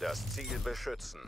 Das Ziel beschützen.